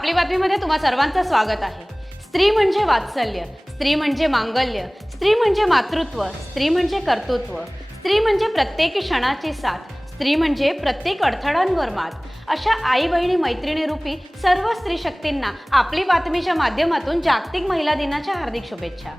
आपली बातमीमध्ये तुम्हा सर्वांचं स्वागत आहे. स्त्री म्हणजे वात्सल्य स्त्री म्हणजे मांगल्य स्त्री म्हणजे मातृत्व स्त्री म्हणजे कर्तृत्व स्त्री म्हणजे प्रत्येक क्षणाची साथ स्त्री म्हणजे प्रत्येक अडथळ्यांवर मात. अशा आई बहिणी मैत्रिणी रूपी सर्व स्त्री शक्तींना आपली बातमीच्या माध्यमातून जागतिक महिला दिनाच्या हार्दिक शुभेच्छा.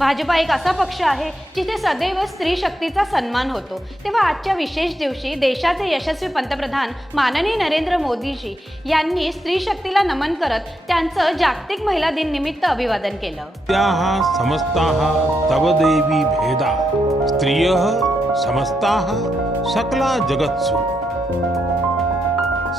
भाजपा एक असा पक्ष आहे जिथे सदैव स्त्री शक्तीचा सन्मान होतो. तेव्हा आजच्या विशेष दिवशी देशाचे यशस्वी पंतप्रधान माननीय नरेंद्र मोदीजी यांनी स्त्री शक्तीला नमन करत त्यांचं जागतिक महिला दिन निमित्त अभिवादन केलं. त्याः समस्ताः तव देवी भेदा. स्त्रियः समस्ताः सकला जगत्सु।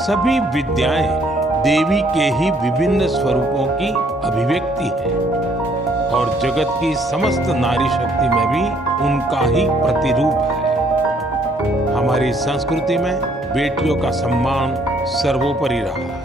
सभी विद्याएं देवी के ही विभिन्न स्वरूपों की अभिव्यक्ति है। और जगत की समस्त नारी शक्ति में भी उनका ही प्रतिरूप है। हमारी संस्कृति में बेटियों का सम्मान सर्वोपरि रहा है।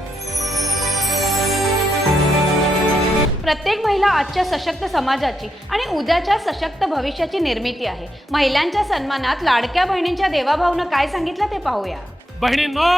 प्रत्येक महिला आजच्या सशक्त समाजाची आणि उद्याच्या सशक्त भविष्याची निर्मिती आहे। महिलांच्या सन्मानात लाडक्या बहिणींच्या देवाभाऊनं काय सांगितलं ते पाहूया। बहिणींनो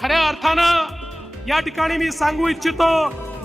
खऱ्या अर्थानं या ठिकाणी मी सांगू इच्छितो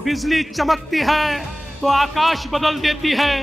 बिजली चमकती है। तो आकाश बदल देती है।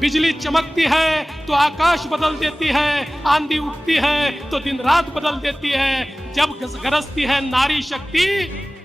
बिजली चमकती है तो आकाश बदल देती है। आंधी उठती है तो दिन रात बदल देती है। जब गरजती है नारी शक्ती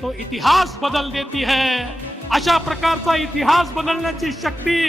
तो इतिहास बदल देती है। अशा प्रकारचा इतिहास बदलण्याची शक्ती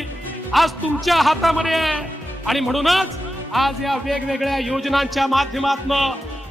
आज तुमच्या हातामध्ये आहे. आणि म्हणूनच आज या वेगवेगळ्या योजनांच्या माध्यमातून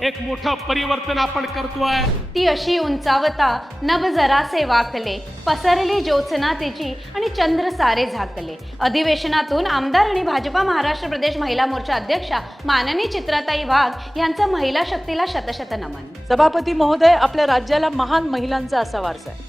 एक मोठं परिवर्तन आपण करतोय ती अशी उंचावता नभ जरासे वाकले पसरली ज्योत्सना तिची आणि चंद्र सारे झाकले. अधिवेशनातून आमदार आणि भाजपा महाराष्ट्र प्रदेश महिला मोर्चा अध्यक्षा माननी चित्राताई वाघ यांचं महिला शक्तीला शतशत नमन. सभापती महोदय आपल्या राज्याला महान महिलांचा असा वारसा आहे.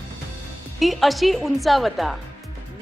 ती अशी उंचावता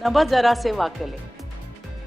नभ जरासे वाकले.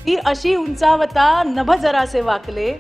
ती अशी उंचावता नभ जरासे वाकले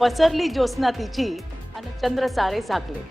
पसरली ज्योत्स्ना तिची आणि चंद्र सारे झाकले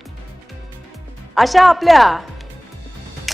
अशा आपल्या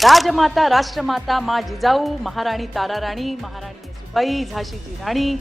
राजमाता राष्ट्रमाता मा जिजाऊ महाराणी ताराराणी महाराणी येसुबाई झाशीची राणी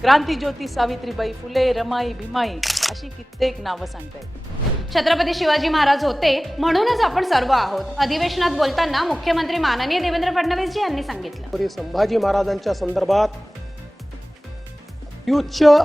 क्रांतीज्योती सावित्रीबाई फुले रमाई भीमाई अशी कित्येक नावं सांगता येतील छत्रपती शिवाजी महाराज होते म्हणूनच आपण सर्व आहोत. अधिवेशनात बोलताना मुख्यमंत्री माननीय देवेंद्र फडणवीसजी यांनी सांगितलं. संभाजी महाराजांच्या संदर्भात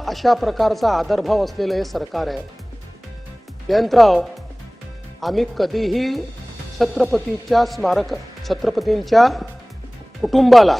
अशा प्रकारचा आदरभाव असलेलं हे सरकार आहे. जयंतराव आम्ही कधीही छत्रपतीच्या स्मारक छत्रपतींच्या कुटुंबाला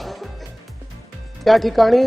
त्या ठिकाणी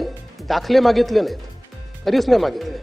दाखले मागितले नाहीत. कधीच नाही मागितले.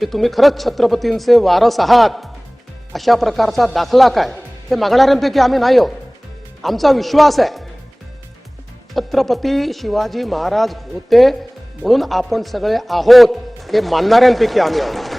की तुम्ही खरंच छत्रपतींचे वारस आहात अशा प्रकारचा दाखला काय? हे मागणाऱ्यांपैकी आम्ही नाही आहोत. आमचा विश्वास आहे. छत्रपती शिवाजी महाराज होते म्हणून आपण सगळे आहोत हे मानणाऱ्यांपैकी आम्ही आहोत.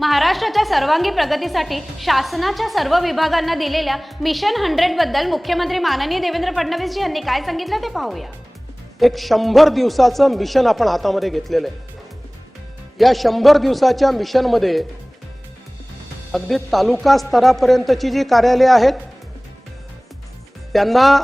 महाराष्ट्राच्या सर्वांगी प्रगतीसाठी शासनाच्या सर्व विभागांना दिलेल्या मिशन हंड्रेडबद्दल मुख्यमंत्री माननीय देवेंद्र फडणवीस यांनी काय सांगितलं ते पाहूया. एक शंभर दिवसाचं मिशन आपण हातामध्ये घेतलेलं आहे. या शंभर दिवसाच्या मिशनमध्ये अगदी तालुका स्तरापर्यंतची जी कार्यालये आहेत त्यांना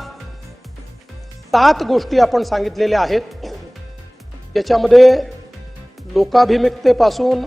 सात गोष्टी आपण सांगितलेल्या आहेत. त्याच्यामध्ये लोकाभिमुखतेपासून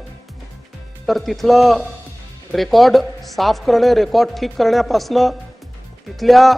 तर तिथलं रेकॉर्ड साफ करणे रेकॉर्ड ठीक करण्यापासनं तिथल्या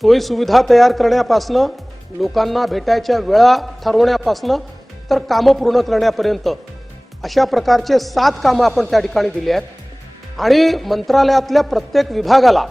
सोयीसुविधा तयार करण्यापासनं लोकांना भेटायच्या वेळा ठरवण्यापासनं तर कामं पूर्ण करण्यापर्यंत अशा प्रकारचे सात कामं आपण त्या ठिकाणी दिली आहेत. आणि मंत्रालयातल्या प्रत्येक विभागाला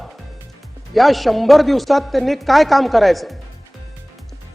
या शंभर दिवसात त्यांनी काय काम करायचं?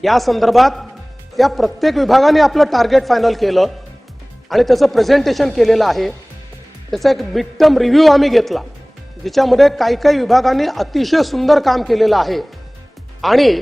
या संदर्भात या प्रत्येक विभागाने आपलं टार्गेट फायनल केलं आणि त्याचं प्रेझेंटेशन केलेलं आहे. त्याचा एक मिड टर्म रिव्ह्यू आम्ही घेतला ज्याच्यामध्ये काही काही विभागांनी अतिशय सुंदर काम केलेलं आहे. आणि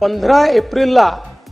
पंधरा एप्रिलला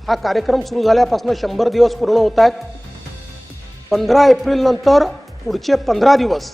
हा कार्यक्रम सुरू झाल्यापासून शंभर दिवस पूर्ण होत आहेत. पंधरा एप्रिलनंतर पुढचे पंधरा दिवस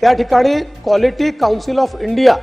त्या ठिकाणी क्वालिटी काउन्सिल ऑफ इंडिया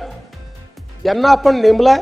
यांना आपण नेमलाय.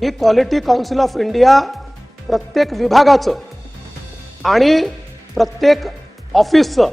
ही क्वालिटी काउन्सिल ऑफ इंडिया प्रत्येक विभागाचं आणि प्रत्येक ऑफिसचं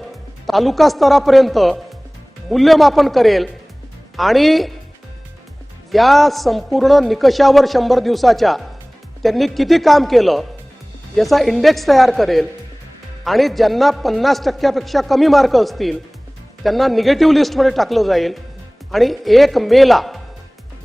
तालुका स्तरापर्यंत मूल्यमापन करेल आणि या संपूर्ण निकषावर शंभर दिवसाच्या त्यांनी किती काम केलं याचा इंडेक्स तयार करेल. आणि ज्यांना पन्नास टक्क्यापेक्षा कमी मार्क असतील त्यांना निगेटिव्ह लिस्टमध्ये टाकलं जाईल. आणि एक मेला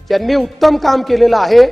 ज्यांनी उत्तम काम केलेलं आहे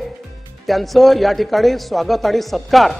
त्यांचं या ठिकाणी स्वागत आणि सत्कार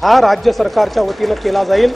हा राज्य सरकारच्या वतीनं केला जाईल.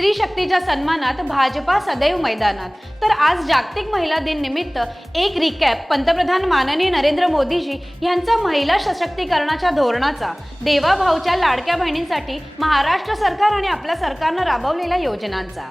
स्त्री शक्तीच्या सन्मानात भाजपा सदैव मैदानात. तर आज जागतिक महिला दिन निमित्त एक रिकॅप पंतप्रधान माननीय नरेंद्र मोदीजी यांचा महिला सशक्तीकरणाच्या धोरणाचा देवाभाऊच्या लाडक्या बहिणींसाठी महाराष्ट्र सरकार आणि आपल्या सरकारनं राबवलेल्या योजनांचा.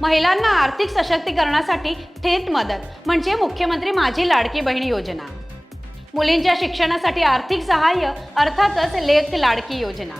महिलांना आर्थिक सशक्तीकरणासाठी थेट मदत म्हणजे मुख्यमंत्री माझी लाडकी बहीण योजना. मुलींच्या शिक्षणासाठी आर्थिक सहाय्य अर्थातच लेख लाडकी योजना.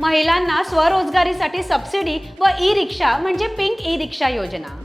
महिलांना स्वरोजगारीसाठी सबसिडी व ई रिक्षा म्हणजे पिंक ई रिक्षा योजना.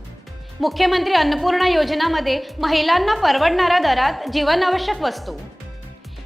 मुख्यमंत्री अन्नपूर्णा योजनामध्ये महिलांना परवडणाऱ्या दरात जीवनावश्यक वस्तू.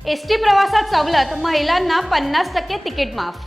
एस टी प्रवासात सवलत महिलांना पन्नास टक्के तिकीट माफ.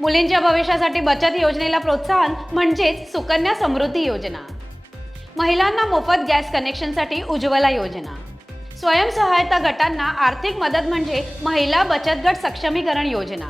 मुलींच्या भविष्यासाठी बचत योजनेला प्रोत्साहन म्हणजेच सुकन्या समृद्धी योजना. महिलांना मोफत गॅस कनेक्शनसाठी उज्ज्वला योजना. स्वयंसहायता गटांना आर्थिक मदत म्हणजे महिला बचत गट सक्षमीकरण योजना.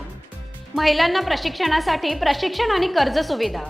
महिलांना प्रशिक्षणासाठी प्रशिक्षण आणि कर्ज सुविधा.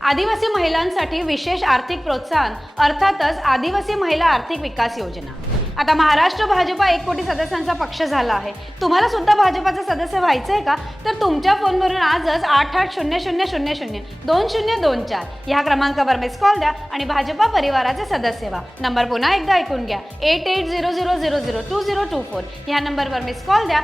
आदिवासी महिलांसाठी विशेष आर्थिक प्रोत्साहन अर्थातच आदिवासी महिला आर्थिक विकास योजना. आता महाराष्ट्र भाजपा एक कोटी सदस्यांचा पक्ष झाला आहे. तुम्हाला सुद्धा भाजपाचं सदस्य व्हायचं आहे का? तर तुमच्या फोनवरून आजच आठ आठ शून्य शून्य शून्य शून्य दोन शून्य दोन चार ह्या क्रमांकावर मिस कॉल द्या आणि भाजपा परिवाराचे सदस्य व्हा. नंबर पुन्हा एकदा ऐकून घ्या. Eight eight zero zero zero zero two zero two four ह्या नंबरवर मिस कॉल द्या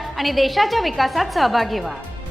आणि देशाच्या विकासात सहभागी व्हा.